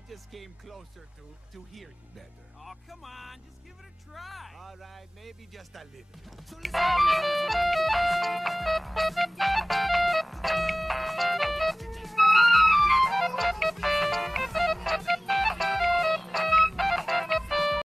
I just came closer to to hear you better. Oh, come on, just give it a try. All right, maybe just a little. So listen,